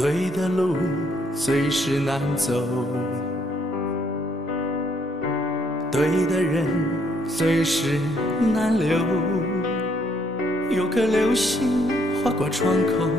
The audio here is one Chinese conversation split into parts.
对的路最是难走，对的人最是难留。有颗流星划过窗口，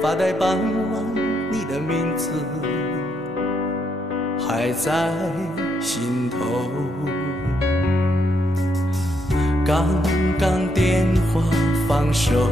发呆傍晚你的名字还在心头。刚刚电话放手。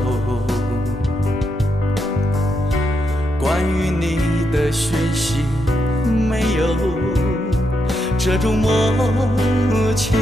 关于你的讯息没有，这种默契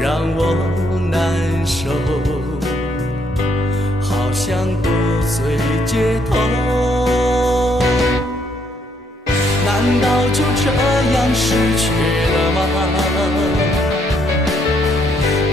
让我难受，好像独醉街头。难道就这样失去了吗？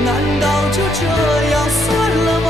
难道就这样算了吗？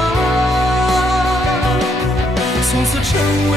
从此成为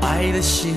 爱的心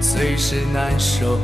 最是难受。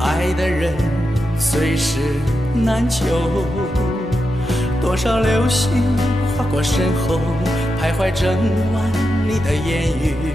爱的人最是难求，多少流星划过身后，徘徊整晚，你的言语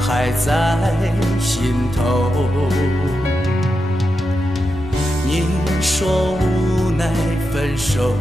还在心头。你说无奈分手，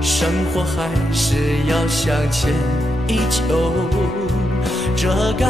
生活还是要向前依旧。这该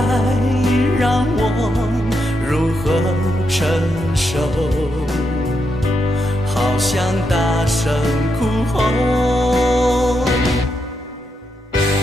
让我如何承受？想大声哭吼。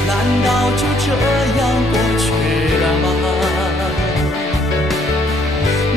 难道就这样过去了吗？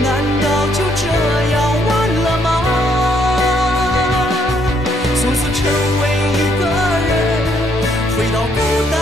难道就这样完了吗？从此成为一个人，回到孤单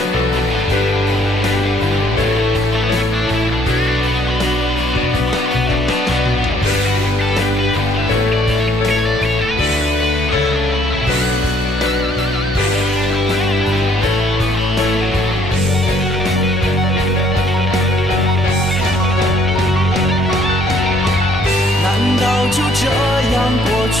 就这样过去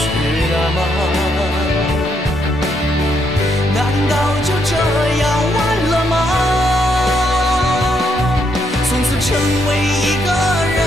了吗？难道就这样完了吗？从此成为一个人，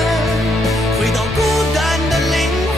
回到孤单的灵魂，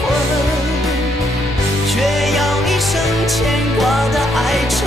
却要一生牵挂的哀愁。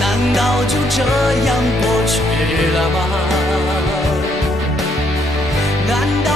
难道就这样过去了吗？难道